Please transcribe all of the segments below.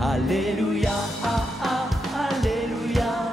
Alléluia, ah, ah, Alléluia.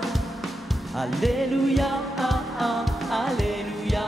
Alléluia, ah, ah, Alléluia.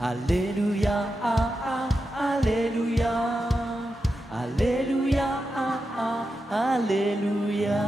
Alléluia, ah, ah, Alléluia. Alléluia, ah, ah, Alléluia.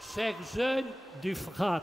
Chers jeunes du FRAT,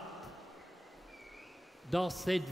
dans cette